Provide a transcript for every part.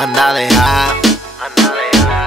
anda deja.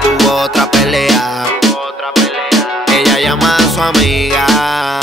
Tuvo otra pelea. Ella llama a su amiga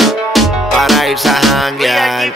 para irse a janguear.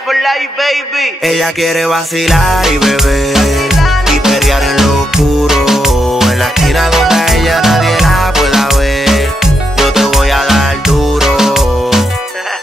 Ella quiere vacilar y beber y pelear en lo oscuro. En la esquina donde ella nadie la pueda ver. Yo te voy a dar duro.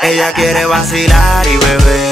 Ella quiere vacilar y beber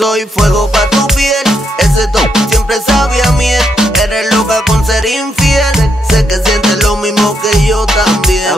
Soy fuego pa' tu piel, ese top siempre sabía a miel. Eres loca con ser infiel, sé que sientes lo mismo que yo también.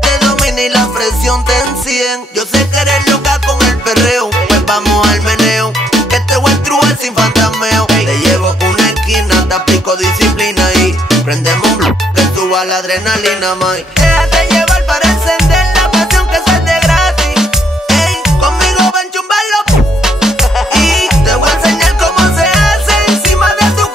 Te domina y la presión te encien. Yo sé que eres loca con el perreo, pues vamos al meneo. Que te voy a sin fantameo. Te llevo por una esquina, te aplico disciplina y prendemos un que suba la adrenalina, mai. Déjate llevar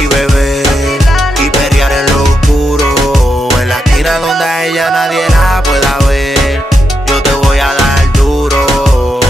y beber y pelear en lo oscuro. En la esquina donde a ella nadie la pueda ver. Yo te voy a dar duro.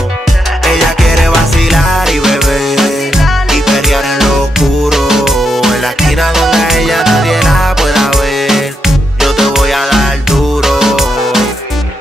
Ella quiere vacilar y beber y pelear en lo oscuro. En la esquina donde a ella nadie la pueda ver. Yo te voy a dar duro.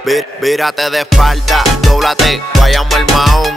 Ví- Vírate de espalda, dóblate, vayamos el mahón,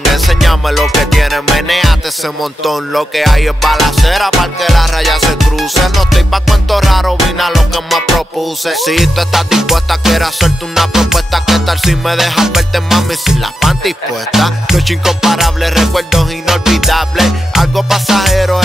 enséñame lo que tienes, meneate ese montón. Lo que hay es balacera para que la raya se cruce. No estoy pa' cuentos raros, vine a lo que me propuse. Si tú estás dispuesta, quiero hacerte una propuesta. ¿Qué tal si me dejas verte, mami, sin las panties puestas? Noche incomparable, recuerdos inolvidables. Algo pasajero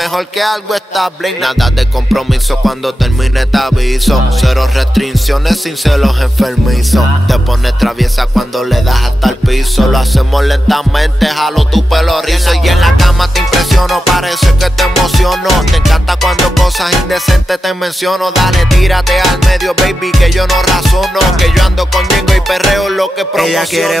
que algo estable. Nada de compromiso cuando termine te aviso. Cero restricciones sin celos enfermizos. Te pones traviesa cuando le das hasta el piso. Lo hacemos lentamente, jalo tu pelo rizo. Y en la cama te impresiono, parece que te emociono. Te encanta cuando cosas indecentes te menciono. Dale, tírate al medio, baby, que yo no razono. Que yo ando con Yengo y perreo lo que promociono. Ella quiere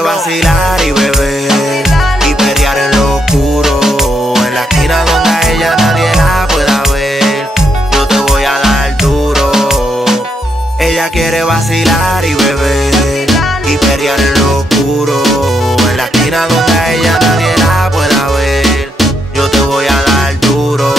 vacilar y beber vacilar y beber y pelear en lo oscuro. En la esquina donde a ella nadie la pueda ver. Yo te voy a dar duro.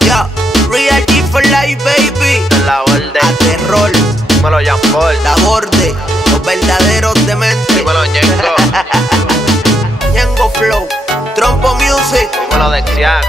Ya, Real G for life, baby. La orden, A terror, dímelo Jean Paul, la borde, los verdaderos dementes. dímelo Ñengo, Ñengo Flow, Trompo Music. dímelo Dexian,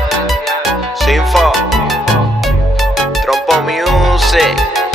Sinfo, sick